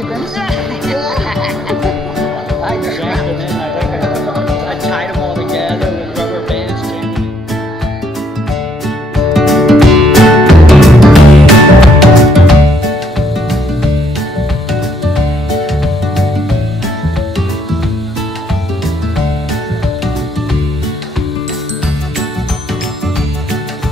occupants.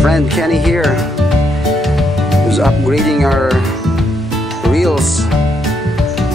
friend Kenny here who's upgrading our reels.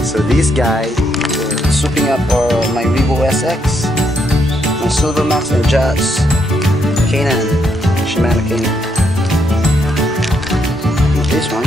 So this guy souping up our, my Revo SX, my Silvermax and Jazz, Caenan, Shimano Caenan. This one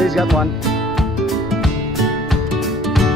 He's got one. It's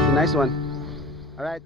a nice one. All right.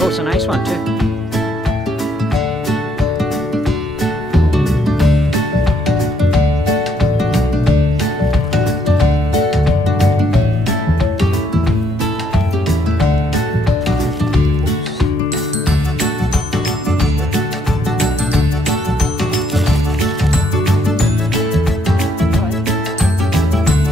Oh, it's a nice one too.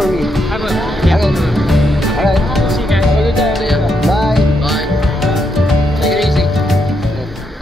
for me. I will. Yeah. All right. See you guys.